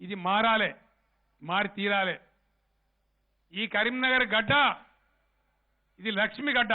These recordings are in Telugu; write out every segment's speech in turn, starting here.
ఇది మారాలే మారి తీరాలే. ఈ కరీంనగర్ గడ్డ ఇది లక్ష్మి గడ్డ.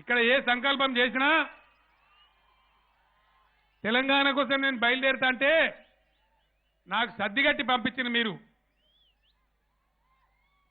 ఇక్కడ ఏ సంకల్పం చేసినా తెలంగాణ కోసం నేను బయలుదేరుతా అంటే నాకు సర్దిగట్టి పంపించిన మీరు.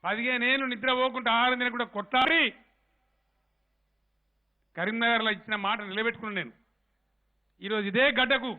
పదిహేనేళ్ళు నిద్ర పోకుండా ఆహారం తినకుండా కొట్టాలి కరీంనగర్లో ఇచ్చిన మాట నిలబెట్టుకున్నాను నేను. ఈరోజు ఇదే గడ్డకు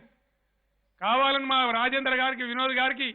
కావాలని మా రాజేంద్ర గారికి వినోద్ గారికి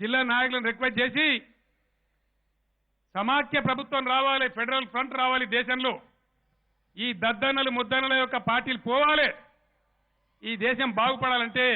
జిల్లా నాయకులను రిక్వెస్ట్ చేసి సమాఖ్య ప్రభుత్వం రావాలి ఫెడరల్ ఫ్రంట్ రావాలి దేశంలో. ఈ దద్దన్నలు ముద్దన్నల యొక్క పార్టీలు పోవాలి. ఈ దేశం బాగుపడాలంటే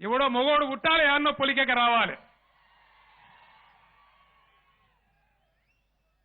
ఎవడో మొగోడు ఉట్టాలి అన్నో పొలికేక రావాలి.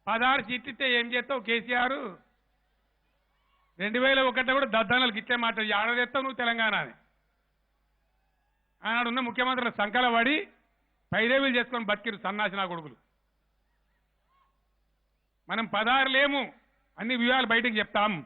పదహారు సీట్లు ఏం చేస్తావు కేసీఆర్? రెండు వేల ఒకటి కూడా దద్దన్నలకు ఇచ్చే మాట ఆడదేస్తావు నువ్వు తెలంగాణ అని ఆనాడు ఉన్న ముఖ్యమంత్రుల సంకల పడి పైదేవులు చేసుకొని బతికిరు సన్నాసిన కొడుకులు. మనం పదహారు లేము అన్ని వ్యూహాలు బయటకు చెప్తాం.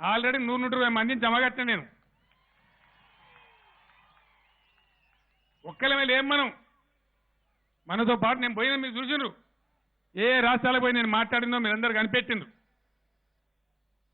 ఆల్రెడీ నూరు నూట ఇరవై మందిని జమగట్టిన నేను. ఒక్కలమే లేం మనం. మనతో పాటు నేను పోయిన మీరు చూసినారు ఏ రాష్ట్రాలకు పోయి నేను మాట్లాడిందో మీరందరూ కనిపెట్టిండ్రు.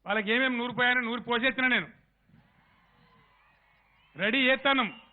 వాళ్ళకి ఏమేమి నూరు పోయానో నూరు పోసేస్తున్నా నేను. రెడీ చేస్తాను.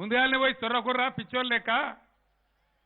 ముందుగానే పోయి చొర్రకుర్రా పిచ్చోళ్ళు లెక్క.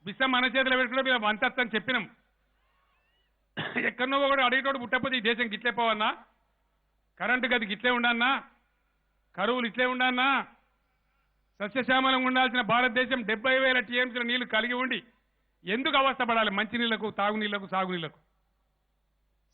బిస్సం మన చేతిలో పెట్టుకుంటే మేము అంతత్తని చెప్పినాం. ఎక్కడనో కూడా అడిగేటోడు పుట్టకపోతే ఈ దేశం గిట్లే పోవన్నా? కరెంటు గది గిట్లే ఉండన్నా? కరువులు ఇట్లే ఉండన్నా? సస్యశ్యామలంగా ఉండాల్సిన భారతదేశం డెబ్బై వేల టీఎంసీల నీళ్ళు కలిగి ఉండి ఎందుకు అవస్థపడాలి? మంచినీళ్ళకు తాగునీళ్ళకు సాగునీళ్ళకు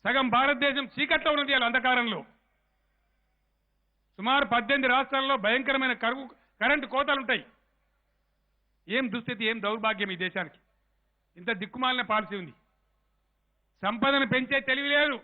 సగం భారతదేశం చీకట్లో ఉన్నది వాళ్ళ అంధకారంలో. సుమారు పద్దెనిమిది రాష్ట్రాల్లో భయంకరమైన కరువు కరెంటు కోతలుంటాయి. ఏం దుస్థితి ఏం దౌర్భాగ్యం ఈ దేశానికి? ఇంత దిక్కుమాలిన పాలసీ ఉంది. సంపదను పెంచే తెలివి లేదు.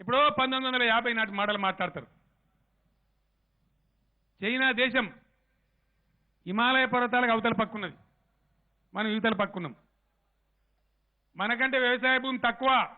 ఇప్పుడు పంతొమ్మిది వందల యాభై నాటి మాటలు మాట్లాడతారు. చైనా దేశం హిమాలయ పర్వతాలకు అవతల పక్కున్నది. మనం యువతల పక్కున్నాం. మనకంటే వ్యవసాయ భూమి తక్కువ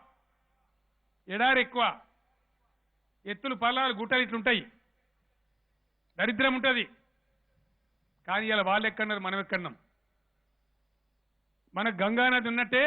ఎడారి ఎక్కువ. ఎత్తులు పల్లాలు గుట్టలు ఇట్లుంటాయి. దరిద్రం ఉంటుంది కానీ ఇలా వాళ్ళు ఎక్కడన్నారు మనం ఎక్కడన్నాం మన గంగా నది ఉన్నట్టే